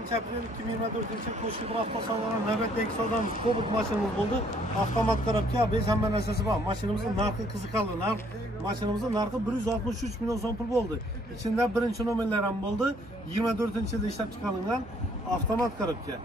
7 aprel 2024 yil qo'shib avtosalonlar navbatdagi savdomiz cobalt mashinamiz bo'ldi. Avtomat korobka bez hamma narsasi bor. Mashinamizni narxi qiziqarli. Narx mashinamizni narxi 163 million so'm pul bo'ldi. Ichida birinchi nomerlar ham bo'ldi. 24 yilda ishlab chiqarilgan avtomat korobka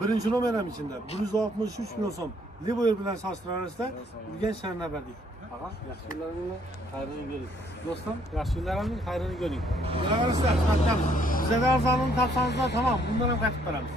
birinchi nomer ham ichida 163 million so'm liboyer bilan solishtirishda urgan sharnabardik Faqat yaxshi kunlaringni xayrini ko'ring. Do'stim, yaxshi kunlaringni xayrini ko'ring. Yuraverasizlar, chiqartamiz. Bizda arzonini topsangizlar tamom, bundan ham qaytib beramiz.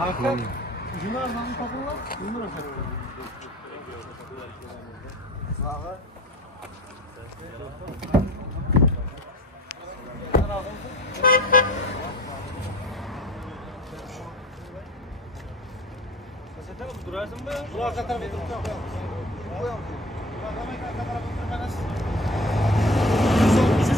Haqiqat, shuni arzonini topinglar, bundan ham qaytib beramiz. Bular qatar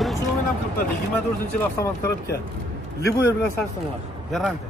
birinchi nomer ham kirib berdi yigirma to'rtinchi yil avtomat korobka liboyer bilan solishtirmalar garantiya